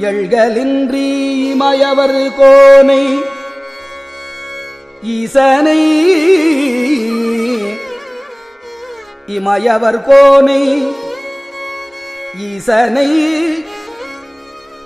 எழ்கலின்றி மயவர் கோனை ஈசனை இமயவர் கோனை ஈசனை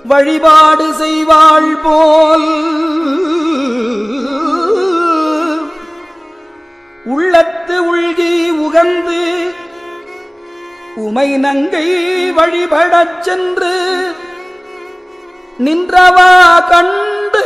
வழிபாடு செய்வாள் போல் உள்ளத்து உள்கி உகந்து உமை நங்கை வழிபடச் சென்று நின்றவா கண்டு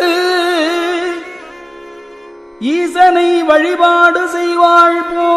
ஈசனை வழிபாடு செய்வாள் போல்.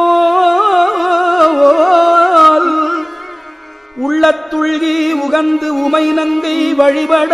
உள்ளத்துள்கி உகந்து உமை நங்கை வழிபட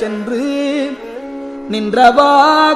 சென்று நின்றவா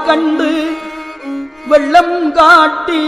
கண்டு வெள்ளம் காட்டி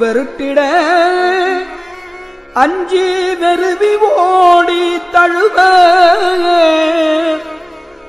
வெறுட்டிட. அஞ்சி வெறுவி ஓடி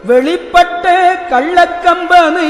வெளிப்பட்ட கள்ளக்கம்பனை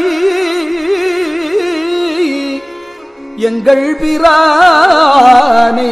எங்கள் பிரானை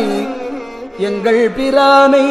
எங்கள் பிரானை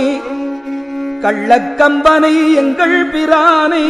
கள்ளக்கம்பனை எங்கள் பிரானை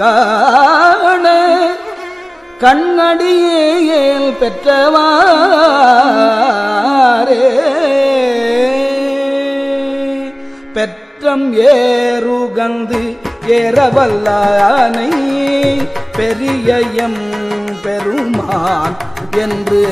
காண கண்ணடியேல் பெற்றவாரே பெற்றம் ஏறுகந்து ஏறவல்லானை பெரியயம் பெருமான் என்று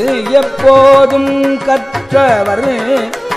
எப்போதும் கற்றவர்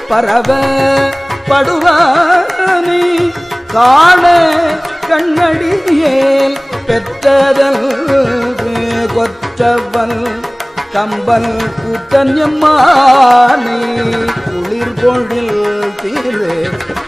பரவ படுவானை காண கண்ணடியேல் பெற்றதல் கொற்றவன் கம்பல் கூத்தன்யம்மானை குளிர் பொழில் திரு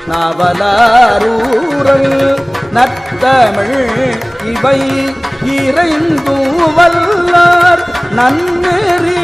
நாவலாரூரல் நத்தமிழ் இவை இறைந்தூவல்லார் நன்னெறி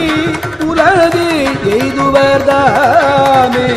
உலகு எய்துவர்தாமே.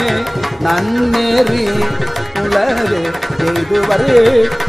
நன்னெறி உலகு எய்துவர்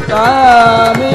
தாமே